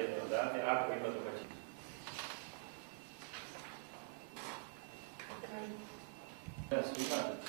jedno dane, ako ima domaćinstvo.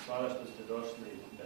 Hvala što ste došli da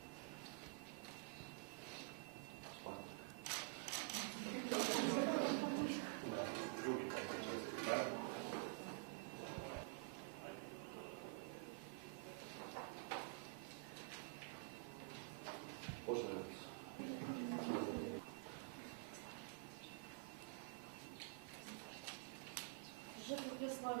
Yeah.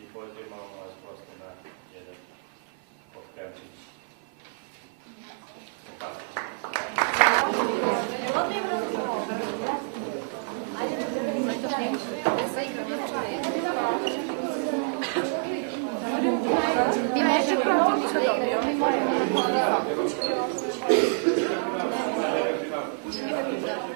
You boys do my